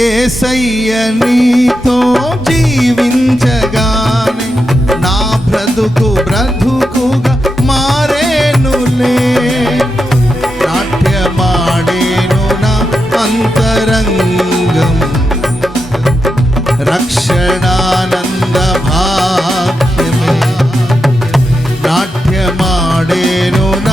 ఏసయ్య నీతో జీవించగానే నా బ్రతుకు బ్రతుకు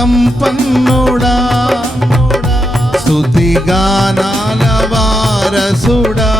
సంపన్నుడా స్తుతిగానాల వారసుడా.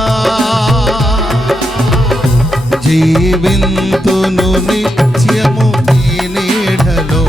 జీవింతును నిత్యము నీ నీడలో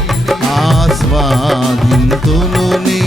ఆస్వాదింతును నీ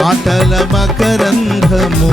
మాటల మకరంధము.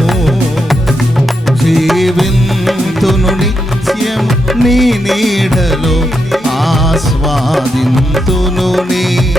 జీవింతును నిత్యం నీ నీడలో ఆస్వాదింతును నీ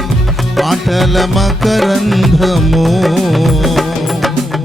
మాటల మకరంధము.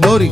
గౌరీ.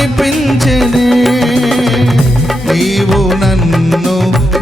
కనిపించనే నీవు నన్ను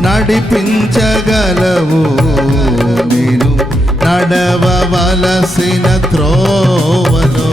నడిపించగలవు. నేను నడవవలసిన త్రోవలో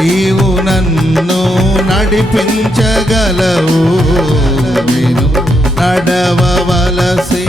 నీవు నన్ను నడిపించగలవు. నేను నడవవలసి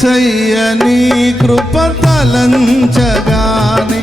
ఏసయ్య నీ కృప తలంచగాని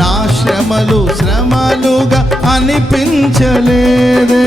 నా శ్రమలు శ్రమలుగా అనిపించలేదే.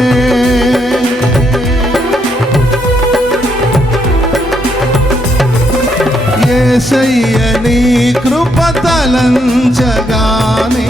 ఏసయ్య నీ కృప తలంచగాని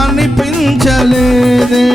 అనిపించలేదే.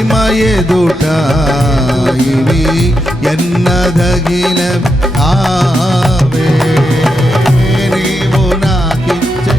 మహిమ ఎదుట ఇవి ఎన్నదగిన ఆవే. నీవు నాకిచ్చే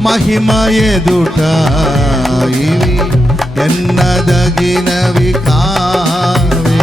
మహిమ ఎదుట ఇవి ఎన్నదగినవి కావే.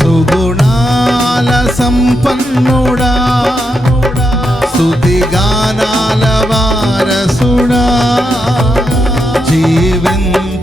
సుగుణాల సంపన్నుడా స్తుతిగానాల వారసుడా. జీవింతును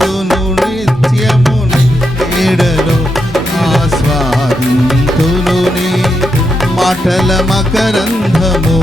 విఠల మకరంధము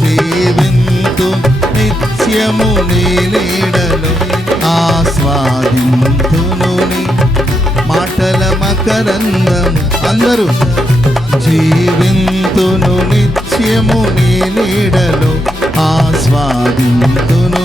జీవింతు నిత్యము నీడలు ఆస్వాదింతును మాటల మకరంధము. అందరూ జీవింతును నిత్యము నీడలు ఆస్వాదింతును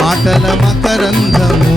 మాటల మకరంధము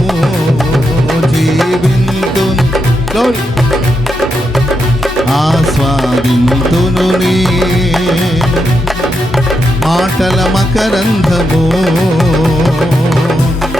బట్టల మకరంధము.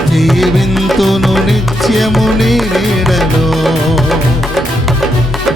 జీవింతును నిత్యము నీడలో.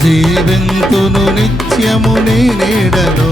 జీవింతును నిత్యము నీడలో.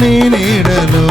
నీ నీడలో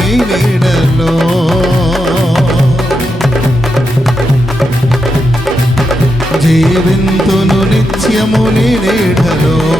నీడలో. జీవింతును నిత్యము నీడలో.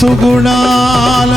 సుగుణాల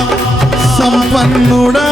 సంపన్నుడా.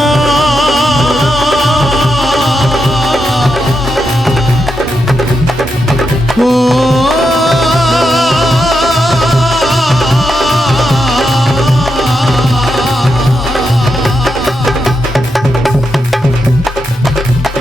ఓ.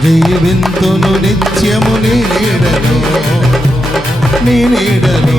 దీవింతును నిత్యము నీడలో నీ నీడలో.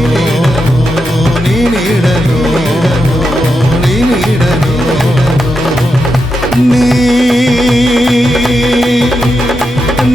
నీ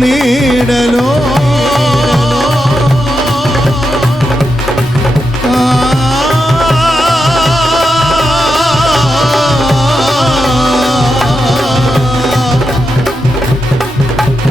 నీడలో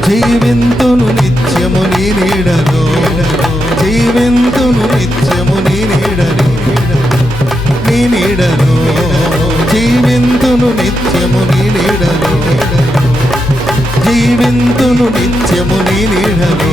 జీవింతును నిత్యము నీ నీడలో జీవింతును నిత్యము నీ నీడలో నీ నీడలో. జీవింతును నిత్యము నీ నిత్యము నీ నీడలో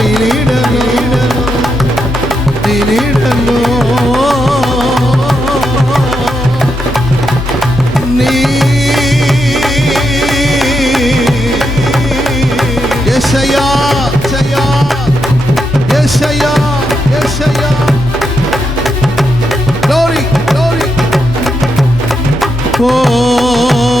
Oh.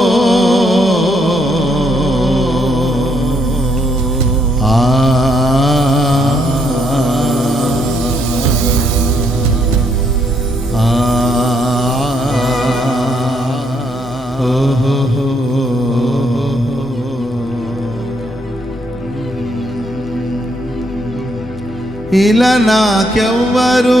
ఇలా నాకెవ్వరు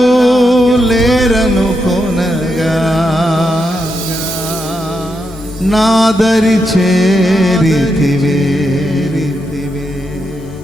లేరను కొనగా. నాదరి చేరితివే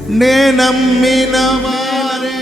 నేనమ్మిన వారే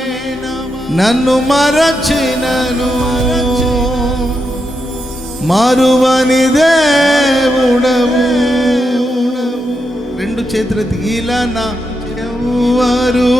నన్ను మరచినను. మరువని దేవుడవు. రెండు చేతులెత్తి ఇలా నా ఎవ్వరు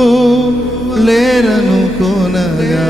లేరను కొనగా?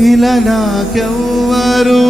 ఇలా నాకెవ్వరు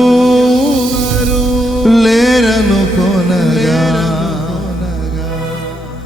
లేరను కొనగా?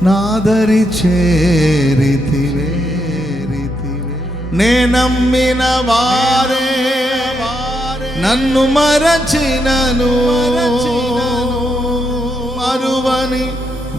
నాదరి చేరితివే నే నమ్మిన వారే నన్ను మరచినను. మరచి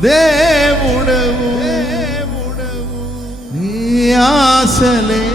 దేవుడవు. నీ ఆశలే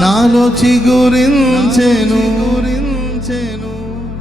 నాలో చిగురించెను. గురించెను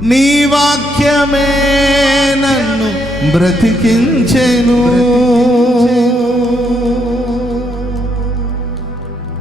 నీ వాక్యమే నన్ను బ్రతికించెను.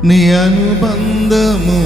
నీ అనుబంధము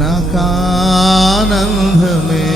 నాకానందమే.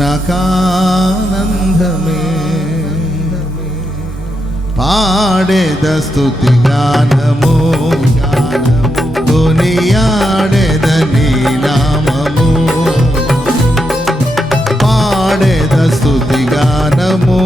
నకానందమే. పాడేద స్తుతి గానము కొనియాడేద నీ నామము పాడేద స్తుతి గానము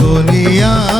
కొనియాడేద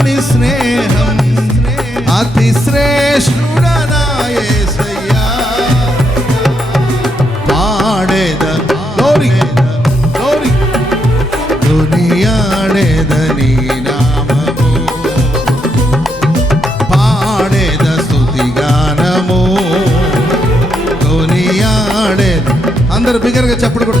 అందరు చెప్పడు కూడా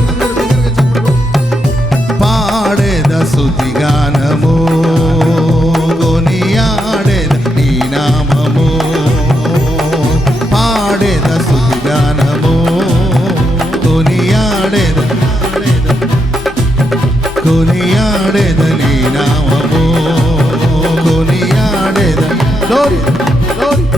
పాడేద స్తుతి గానము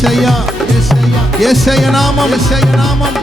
యేసయ్యా యేసయ్యా యేసయ్య నామం యేసయ్య నామం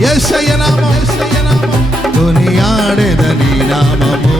యేసయ్య నామం యేసయ్య నామం. కొనియాడేద నీ నామము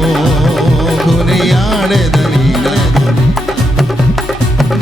కొనియాడేద నీ నామము.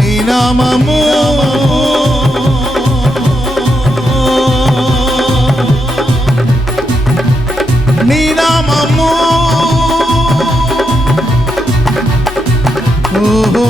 నీ నామము. నీ నామము. ఓహో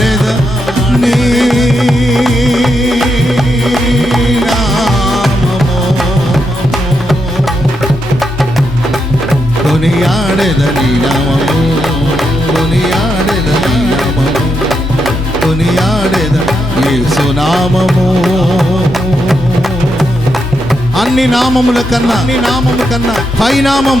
అన్ని నామముల కన్నా అన్ని నామము కన్నా పైనామం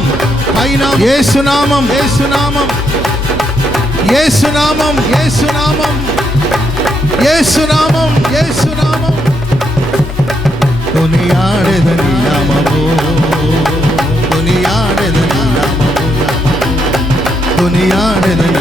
పైనామం యేసునామం యేసునామం యేసునామం యేసునామం యేసునామం యేసునామం కొనియాడెదని నామము కొనియాడెదని నామము కొనియాడెదని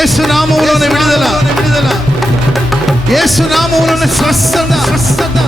యేసు నామములోని విడుదల. విడుదల. యేసు నామములోని స్వస్థత. స్వస్థత.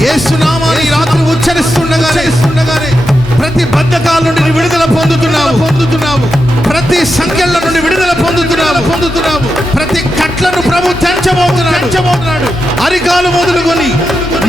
యేసు నామాన్ని రాత్రి ఉచ్చరిస్తుండగానే ఉండగానే ప్రతి బద్ధకాల నుండి విడుదల పొందుతున్నావు. పొందుతున్నావు. ప్రతి సంఖ్యల నుండి విడుదల పొందుతున్నావు. పొందుతున్నావు. ప్రతి కట్లను ప్రభు తెంచబోతున్నాడు. అరికాలు మొదలుకొని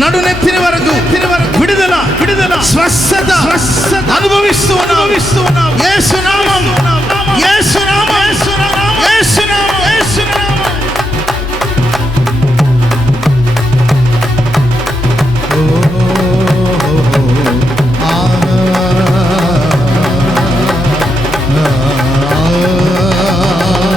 నడునెత్తిన వరకు విడుదల విడుదల. స్వస్థత స్వస్థత. అనుభవిస్తూ అనుభవిస్తూ ఉన్నావు.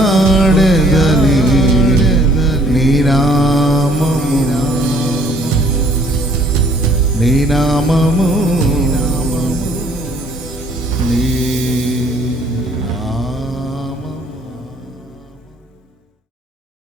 కొనియాడదని నీనామము నీనామము